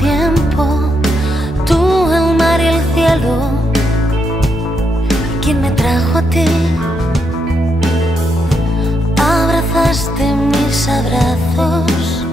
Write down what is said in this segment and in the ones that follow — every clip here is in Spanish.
tiempo, tú, el mar y el cielo. ¿Quién me trajo a ti? Abrazaste mis abrazos,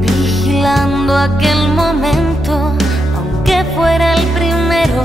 vigilando aquel momento, aunque fuera el primero.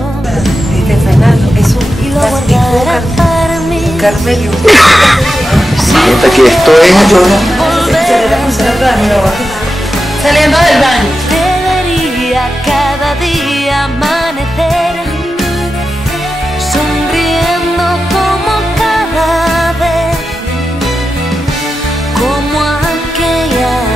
Este Fernando es un Y lo guardará para mí. Carmelio. Neta que esto es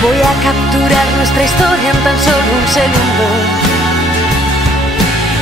Voy a capturar nuestra historia en tan solo un segundo.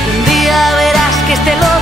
Un día verás que este loco